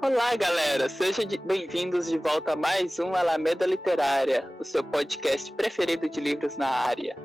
Olá, galera! Sejam bem-vindos de volta a mais um Alameda Literária, o seu podcast preferido de livros na área.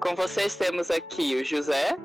Com vocês temos aqui o José.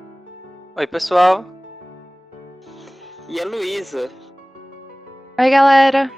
Oi, pessoal. E a Luísa. Oi, galera.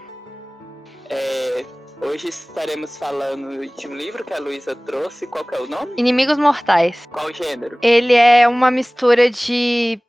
É, hoje estaremos falando de um livro que a Luísa trouxe. Qual que é o nome? Inimigos Mortais. Qual gênero? Ele é uma mistura de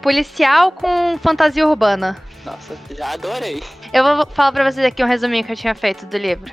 policial com fantasia urbana. Nossa, já adorei. Eu vou falar pra vocês aqui um resuminho que eu tinha feito do livro.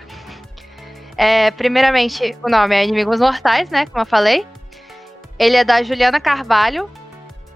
É, primeiramente, o nome é Inimigos Mortais, né? Como eu falei. Ele é da Juliana Carvalho,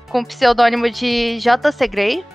com o pseudônimo de J.C. Gray,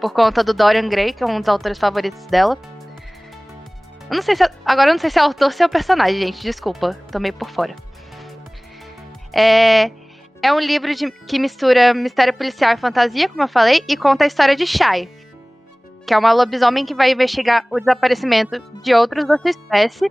por conta do Dorian Gray, que é um dos autores favoritos dela. Eu não sei se. Agora eu não sei se é autor ou se é o personagem, gente. Desculpa, tô meio por fora. É, é um livro de, que mistura mistério policial e fantasia, como eu falei, e conta a história de Shai, que é uma lobisomem que vai investigar o desaparecimento de outros da sua espécie.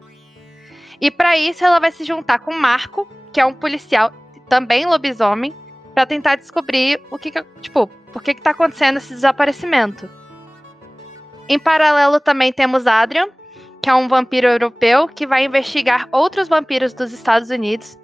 E para isso ela vai se juntar com Marco, que é um policial também lobisomem, para tentar descobrir o que, que tipo, por que que tá acontecendo esse desaparecimento. Em paralelo também temos Adrian, que é um vampiro europeu que vai investigar outros vampiros dos Estados Unidos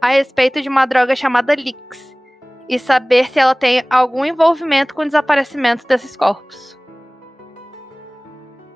a respeito de uma droga chamada Lix e saber se ela tem algum envolvimento com o desaparecimento desses corpos.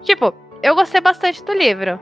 Tipo, eu gostei bastante do livro.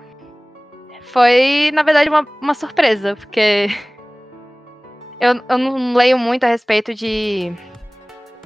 Foi, na verdade, uma, uma surpresa, porque eu, eu não leio muito a respeito de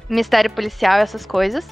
mistério policial e essas coisas.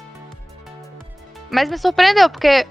Mas me surpreendeu, porque,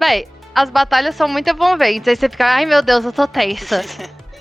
véi, as batalhas são muito envolventes. Aí você fica, ai meu Deus, eu tô tensa.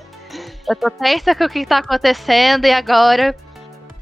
eu tô tensa com o que tá acontecendo e agora.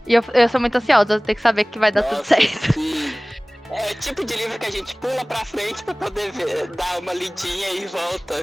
E eu, eu sou muito ansiosa, eu tenho que saber que vai dar Nossa, tudo certo. Sim. É o tipo de livro que a gente pula pra frente pra poder ver, dar uma lidinha e volta.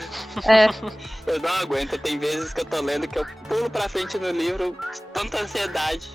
É. Eu não aguento, tem vezes que eu tô lendo que eu pulo pra frente no livro, tanta ansiedade.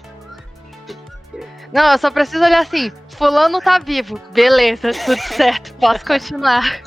Não, eu só preciso olhar assim, fulano tá vivo. Beleza, tudo certo, posso continuar.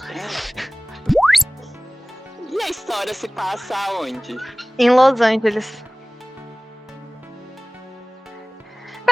E a história se passa aonde? Em Los Angeles.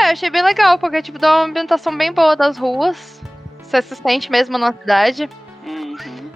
É, eu achei bem legal, porque tipo, dá uma ambientação bem boa das ruas. Você se sente mesmo na cidade. Uhum.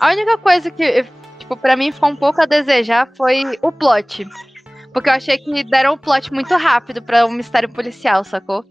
A única coisa que, tipo, pra mim ficou um pouco a desejar foi o plot. Porque eu achei que deram o plot muito rápido pra um mistério policial, sacou?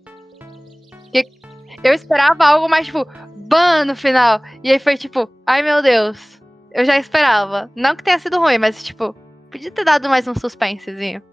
Eu esperava algo mais, tipo, ban no final. E aí foi tipo, ai meu Deus. Eu já esperava. Não que tenha sido ruim, mas tipo, podia ter dado mais um suspensezinho.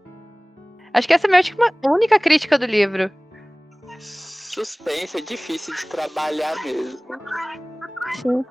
Acho que essa é a minha última, única crítica do livro. Suspense é difícil de trabalhar mesmo. Sim.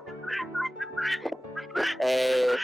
É...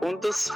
Um dos.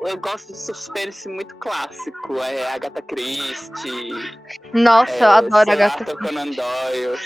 Eu gosto de suspense muito clássico. É Agatha Christie. Nossa, é, eu adoro Agatha Arthur Conan Doyle.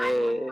É,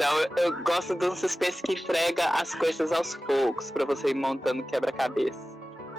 Então eu, eu gosto de um suspense que entrega as coisas aos poucos pra você ir montando quebra-cabeça.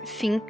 Sim.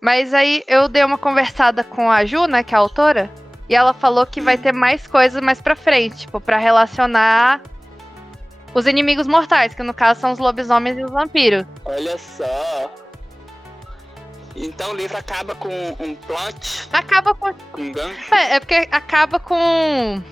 Mas aí eu dei uma conversada com a Ju, né, que é a autora, e ela falou que vai ter mais coisas mais pra frente, tipo, pra relacionar os inimigos mortais, que no caso são os lobisomens e os vampiros. Olha só. Então o livro acaba com um plot, Acaba com. com um gancho. É, é porque acaba com.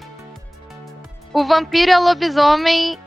O vampiro e o lobisomem.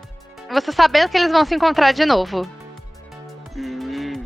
Você sabendo que eles vão se encontrar de novo. Hum,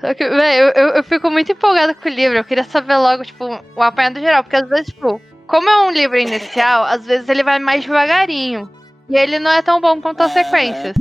Só que, véi, eu, eu, fico muito empolgada com o livro. Eu queria saber logo, tipo, o apanhado geral. Porque às vezes, tipo, como é um livro inicial, às vezes ele vai mais devagarinho. E ele não é tão bom quanto as Aham. sequências.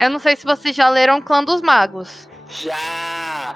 Eu não sei se vocês já leram Clã dos Magos. já.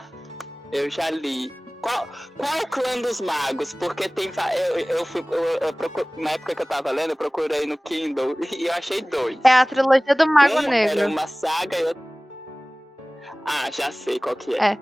Eu já li. Qual, qual é o clã dos magos? Porque tem. Eu, eu fui. eu- eu na época que eu tava lendo, eu procurei no Kindle e eu achei dois. É a trilogia do Mago um Negro. Era uma saga e outro. Ah, já sei qual que é. É.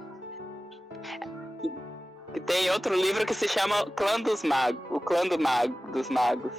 Tem outro livro que se chama Clã dos Magos. O Clã do Mago, dos Magos.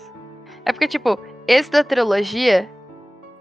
É porque, tipo, esse da trilogia,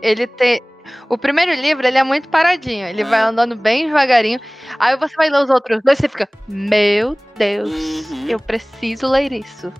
ele tem. O primeiro livro, ele é muito paradinho. Ele vai Ah. andando bem devagarinho. Aí você vai ler os outros dois e você fica, meu Deus, Uhum. eu preciso ler isso.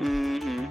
Uhum.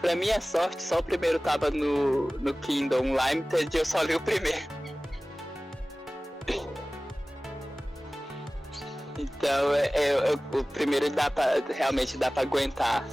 Pra minha sorte, só o primeiro tava no, no Kindle Online, e eu só li o primeiro. Então, é, é- é- o primeiro dá pra, realmente dá pra aguentar.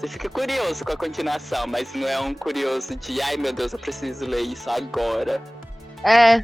Você fica curioso com a continuação, mas não é um curioso de, ai meu Deus, eu preciso ler isso agora. É.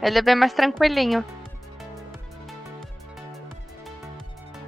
Ele é bem mais tranquilinho.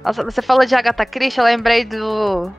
Nossa, você falou de Agatha Christie, eu lembrei do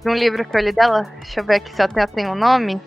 de um livro que eu li dela. Deixa eu ver aqui se tenho, tem um nome.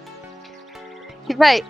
Que, véi,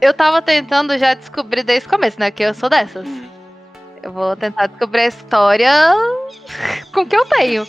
eu tava tentando já descobrir desde o começo, né? Que eu sou dessas. Hum. Eu vou tentar descobrir a história com o que eu tenho.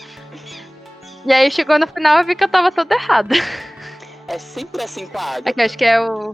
E aí chegou no final e vi que eu tava toda errada. É sempre assim com a. Aqui, acho que é o.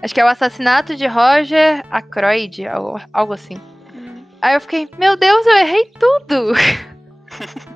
Acho que é o assassinato de Roger Ackroyd, algo, algo assim. Hum. Aí eu fiquei, meu Deus, eu errei tudo!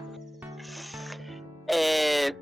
É...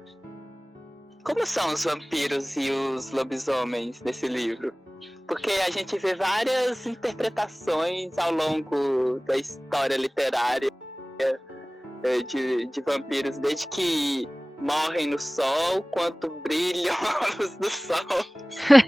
Como são os vampiros e os lobisomens nesse livro? Porque a gente vê várias interpretações ao longo da história literária de, de vampiros, desde que morrem no sol, quanto brilham a luz do sol.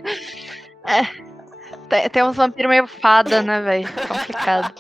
Tem, tem uns vampiros meio fada, né, velho? Complicado.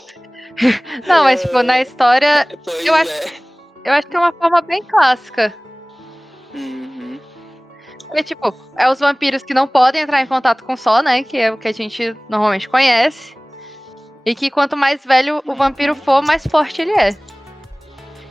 Não, mas tipo, na história, Pois Eu acho- é. eu acho que é uma forma bem clássica. Uhum. Porque, tipo, é os vampiros que não podem entrar em contato com o sol, né? Que é o que a gente normalmente conhece. E que quanto mais velho o vampiro for, mais forte ele é.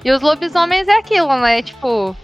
E os lobisomens é aquilo, né? Tipo.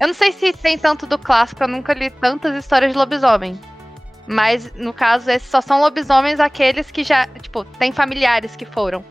Eu não sei se tem tanto do clássico, eu nunca li tantas histórias de lobisomem. Mas, no caso, esses só são lobisomens aqueles que já, tipo, tem familiares que foram.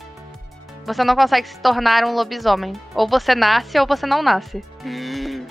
Você não consegue se tornar um lobisomem. Ou você nasce ou você não nasce. Hum.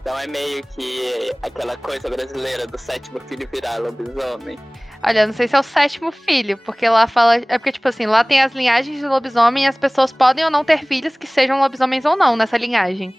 Então é meio que aquela coisa brasileira do sétimo filho virar lobisomem. Olha, não sei se é o sétimo filho, porque lá fala. É porque, tipo assim, lá tem as linhagens de lobisomem e as pessoas podem ou não ter filhos que sejam lobisomens ou não nessa linhagem.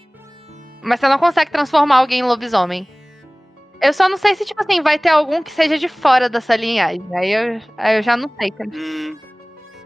Mas você não consegue transformar alguém em lobisomem. Eu só não sei se, tipo assim, vai ter algum que seja de fora dessa linhagem. Aí eu, aí eu já não sei. Hum.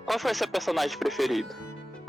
Qual foi seu personagem preferido?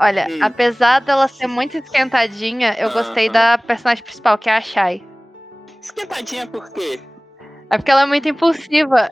Olha, Hum. apesar dela ser muito esquentadinha, eu gostei da personagem principal, que é a Shai. Esquentadinha por quê? É porque ela é muito impulsiva.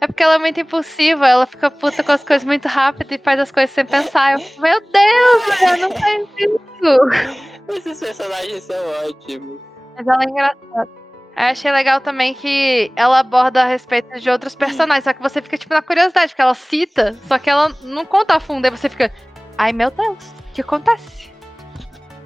É porque ela é muito impulsiva, ela fica puta com as coisas muito rápido e faz as coisas sem pensar. Eu fico, meu Deus, mulher, não faz isso. Esses personagens são ótimos. Mas ela é engraçada. Eu achei legal também que ela aborda a respeito de outros personagens, só que você fica, tipo, na curiosidade, porque ela cita, só que ela não conta a fundo, aí você fica, ai meu Deus, o que acontece?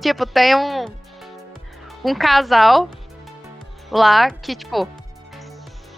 Tipo, tem um, um casal lá que, tipo,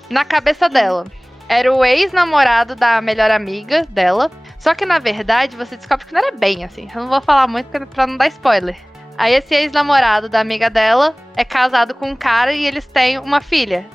na cabeça dela, era o ex-namorado da melhor amiga dela, só que na verdade você descobre que não era bem assim. Eu não vou falar muito pra- não dar spoiler. Aí esse ex-namorado da amiga dela é casado com um cara e eles têm uma filha.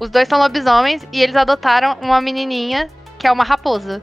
Os dois são lobisomens e eles adotaram uma menininha que é uma raposa.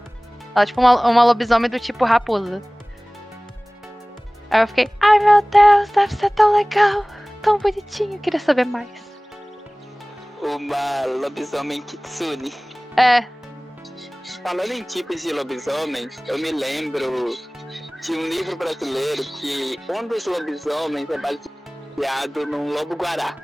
Ela é tipo uma, uma lobisomem do tipo raposa. Aí eu fiquei, ai meu Deus, deve ser tão legal, tão bonitinho, queria saber mais. Uma lobisomem kitsune. É, Falando em tipos de lobisomens, eu me lembro de um livro brasileiro que um dos lobisomens é baseado num lobo-guará.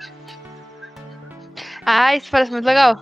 ah, isso parece muito legal.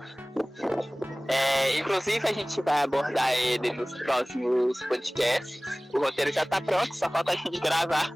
É, inclusive a gente vai abordar ele nos próximos podcasts. O roteiro já tá pronto, só falta a gente gravar.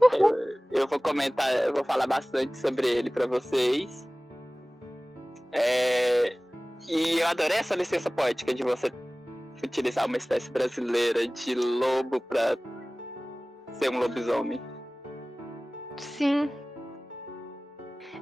Eu, eu vou comentar, eu vou falar bastante sobre ele pra vocês. É, e eu adorei essa licença poética de você utilizar uma espécie brasileira de lobo pra ser um lobisomem. Sim.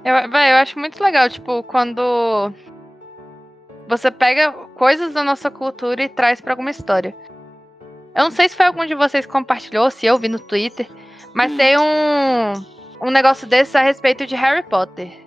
Eu, eu acho muito legal, tipo, quando você pega coisas da nossa cultura e traz pra alguma história. Eu não sei se foi algum de vocês que compartilhou, se eu vi no Twitter, mas Hum. tem um, um negócio desses a respeito de Harry Potter.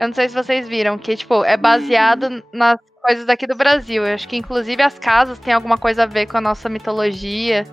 Eu não sei se vocês viram, que, tipo, é baseado nas coisas daqui do Brasil. Eu acho que, inclusive, as casas têm alguma coisa a ver com a nossa mitologia.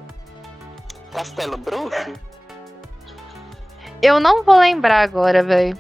Castelo Bruxo? Eu não vou lembrar agora, velho.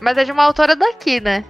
Mas é de uma autora daqui, né?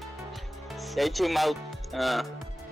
É de uma. Ah,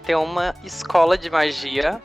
Tem uma escola de magia,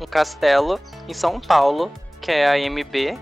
um castelo em São Paulo, que é a MB,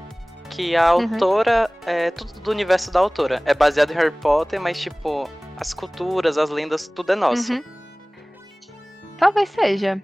que a Uhum. autora é tudo do universo da autora. É baseado em Harry Potter, mas tipo, as culturas, as lendas, tudo é nosso. Uhum. Talvez seja.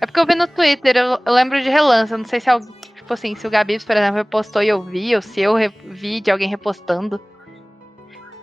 É porque eu vi no Twitter, eu, eu lembro de relance, eu não sei se é tipo assim, se o Gabs, por exemplo, repostou e eu vi, ou se eu vi de alguém repostando.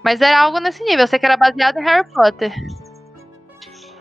Mas era algo nesse nível, eu sei que era baseado em Harry Potter.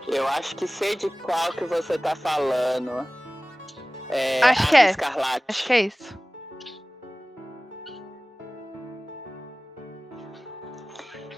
Eu acho que sei de qual que você tá falando. É, Acho que é. Escarlate. Acho que é isso.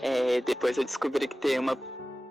É, depois eu descobri que tem uma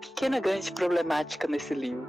pequena grande problemática nesse livro.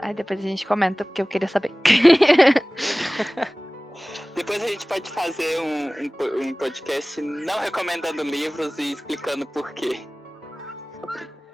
Aí depois a gente comenta, porque eu queria saber. Depois a gente pode fazer um, um, um podcast não recomendando livros e explicando por quê.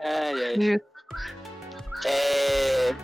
Ai, ai. É...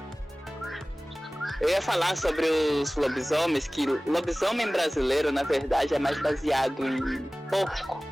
Eu ia falar sobre os lobisomens, que lobisomem brasileiro, na verdade, é mais baseado em porco.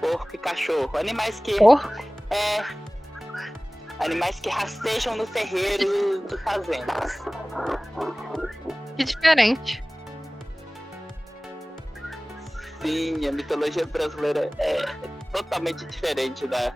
Porco e cachorro. Animais que. Porco? É. Animais que rastejam no terreiro de fazendas. Que diferente. Sim, a mitologia brasileira é totalmente diferente da,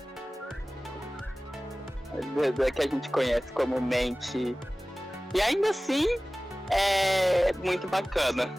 da, da que a gente conhece comumente. E ainda assim é muito bacana.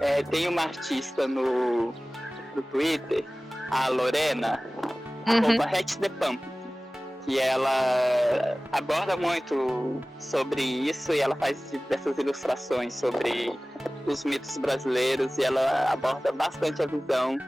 É, tem uma artista no, no Twitter, a Lorena, Uhum. arroba Hat the Pump, que ela aborda muito sobre isso e ela faz diversas ilustrações sobre os mitos brasileiros e ela aborda bastante a visão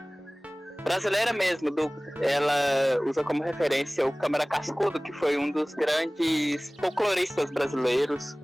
brasileira mesmo. Do, ela usa como referência o Câmara Cascudo, que foi um dos grandes folcloristas brasileiros.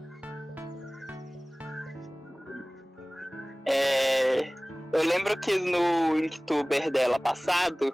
É, eu lembro que no Inktober dela passado,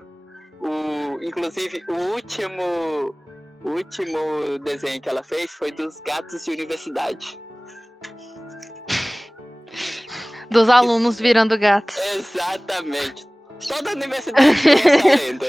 o, inclusive o último, o último desenho que ela fez foi dos gatos de universidade. Dos alunos virando gatos. Exatamente. Toda universidade tem essa lenda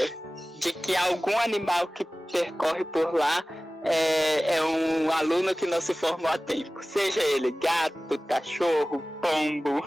de que algum animal que percorre por lá é, é um aluno que não se formou a tempo. Seja ele gato, cachorro, pombo.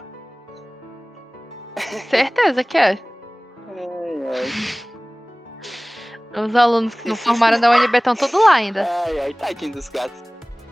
Certeza que é. Ai, Os alunos que não formaram da UNB estão todos lá ainda. ai, ai, tadinho dos gatos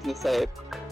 nessa época.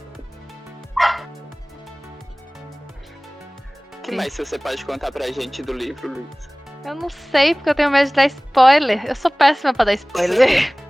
Que mais você pode contar pra gente do livro, Luiz? Eu não sei, porque eu tenho medo de dar spoiler. Eu sou péssima pra dar spoiler.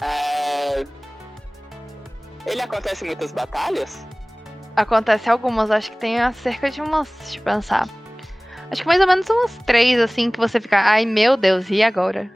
É, Ele acontece em muitas batalhas? Acontece algumas, acho que tem cerca de umas. Deixa eu pensar. Acho que mais ou menos umas três, assim, que você fica. Ai meu Deus, e agora?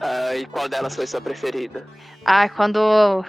Ah, e qual delas foi sua preferida? Ah, quando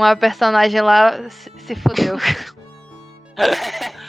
uma personagem lá se, se fudeu.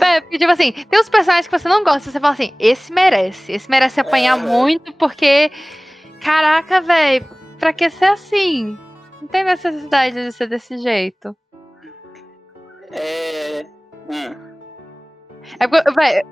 É, porque, tipo assim, tem uns personagens que você não gosta, você fala assim, esse merece, esse merece apanhar Aham. muito, porque. Caraca, velho, pra que ser assim? Não tem necessidade de ser desse jeito. É. hum, É porque, véi,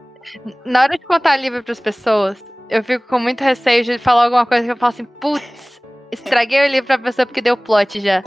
na hora de contar livro pras pessoas, eu fico com muito receio de falar alguma coisa que eu falo assim, putz, estraguei o livro pra pessoa porque deu plot já.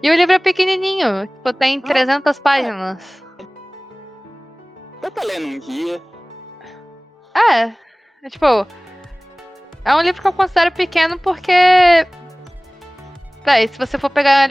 E o livro é pequenininho, tipo, tem 300 páginas. Eu tô lendo um guia. É, é tipo, é um livro que eu considero pequeno porque, se você for pegar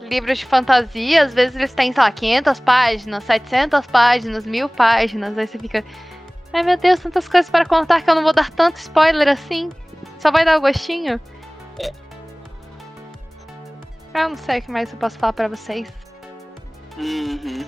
livros de fantasia, às vezes eles têm, sei lá, 500 páginas, 700 páginas, mil páginas, aí você fica, ai meu Deus, tantas coisas para contar que eu não vou dar tanto spoiler assim, só vai dar o gostinho. Eu não sei o que mais eu posso falar pra vocês. Uhum.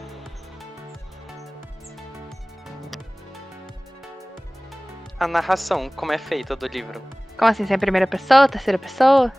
A narração, como é feita do livro? Como assim, se é em primeira pessoa, terceira pessoa?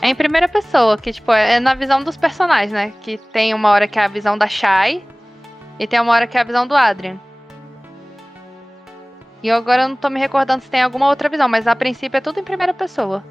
É em primeira pessoa, que tipo, é na visão dos personagens, né? Que tem uma hora que é a visão da Shai e tem uma hora que é a visão do Adrian. E eu agora não tô me recordando se tem alguma outra visão, mas a princípio é tudo em primeira pessoa.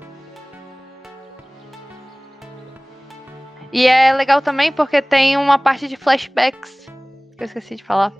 E é legal também porque tem uma parte de flashbacks que eu esqueci de falar.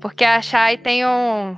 Porque a Shai tem um,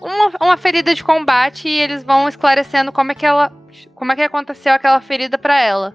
uma, uma ferida de combate e eles vão esclarecendo como é que ela. Como é que aconteceu aquela ferida pra ela.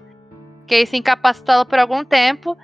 Que isso incapacitou ela por algum tempo.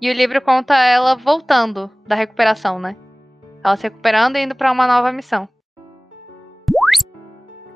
E o livro conta ela voltando da recuperação, né? Ela se recuperando e indo pra uma nova missão.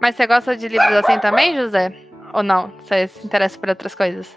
Mas você gosta de livros assim também, José? Ou não? Você se interessa por outras coisas?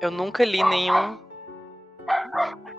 Eu nunca li nenhum.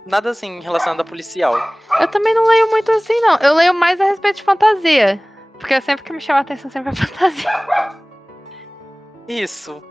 Nada assim relacionado a policial. Eu também não leio muito assim, não. Eu leio mais a respeito de fantasia. Porque sempre que me chama a atenção sempre é fantasia. Isso.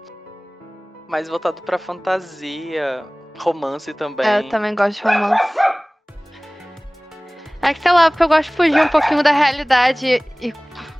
Mais voltado pra fantasia, romance também. É, eu também gosto de romance. É que sei lá, porque eu gosto de fugir um pouquinho da realidade e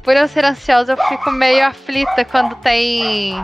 por eu ser ansiosa eu fico meio aflita quando tem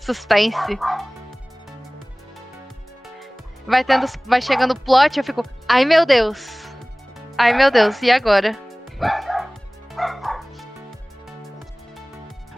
suspense. Vai tendo, vai chegando o plot, eu fico, ai meu Deus. Ai meu Deus, e agora?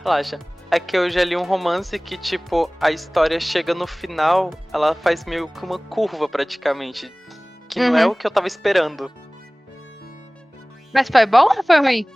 Relaxa. É que eu já li um romance que, tipo, a história chega no final, ela faz meio que uma curva praticamente. Que não é Uhum. o que eu tava esperando. Mas foi bom ou foi ruim?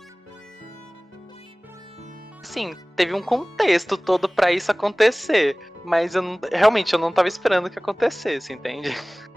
Sim, teve um contexto todo pra isso acontecer. Mas eu não- realmente eu não tava esperando que acontecesse, entende?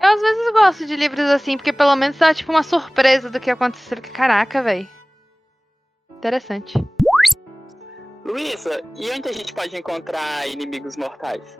Eu às vezes gosto de livros assim, porque pelo menos dá tipo uma surpresa do que aconteceu. Porque, caraca, velho. Interessante. Luísa, e onde a gente pode encontrar inimigos mortais?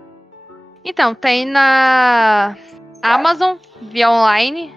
Então, tem na Amazon, via online.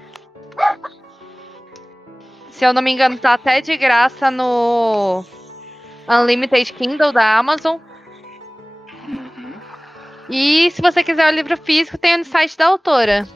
Se eu não me engano, tá até de graça no Unlimited Kindle da Amazon. E se você quiser o livro físico, tem no site da autora.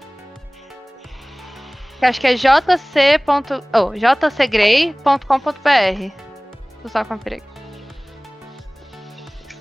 Que acho que é jc. Oh, jcgrey.com.br. Eu só conferir. aqui.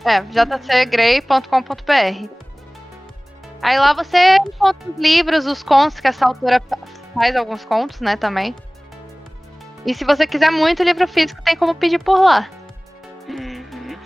É, jcgrey.com.br. Aí lá você encontra os livros, os contos, que essa autora fa- faz alguns contos, né, também. E se você quiser muito livro físico, tem como pedir por lá. Uhum.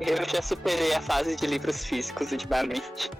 Eu já superei a fase de livros físicos ultimamente.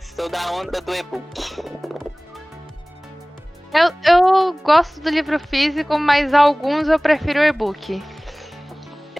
Estou da onda do e-book. Eu, eu gosto do livro físico, mas alguns eu prefiro o e-book.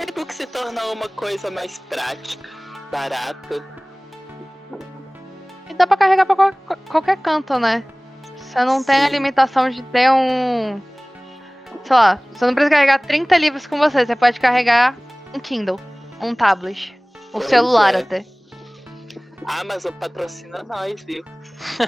E-book se tornou uma coisa mais prática, barata. E dá pra carregar pra qual- qualquer canto, né? Você não tem a Sim. limitação de ter um. Sei lá, você não precisa carregar 30 livros com você, você pode carregar um Kindle, um tablet, um Pois celular é. até. A Amazon patrocina nós, viu?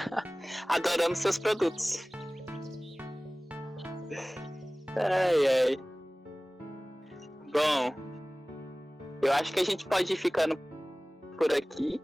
Adoramos seus produtos. Ai, ai. Bom, eu acho que a gente pode ir ficando por aqui.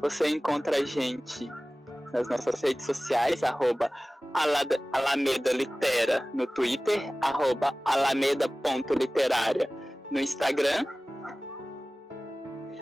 Você encontra a gente nas nossas redes sociais, arroba Alameda Litera no Twitter, arroba alameda.literária no Instagram.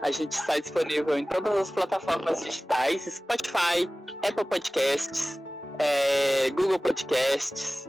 A gente está disponível em todas as plataformas digitais, Spotify, Apple Podcasts, é, Google Podcasts,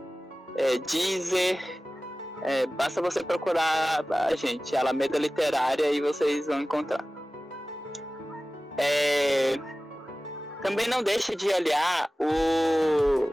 é, Deezer. É, basta você procurar a gente, Alameda Literária, e vocês vão encontrar. É, também não deixe de olhar o,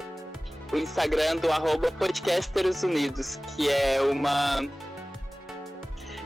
o Instagram do arroba Podcasters Unidos, que é uma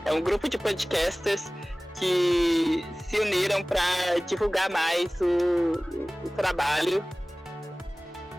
é um grupo de podcasters que se uniram para divulgar mais o, o trabalho.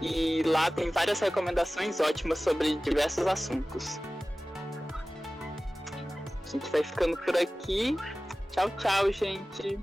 E lá tem várias recomendações ótimas sobre diversos assuntos. A gente vai ficando por aqui. Tchau, tchau, gente.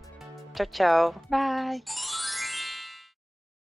Tchau, tchau. Bye.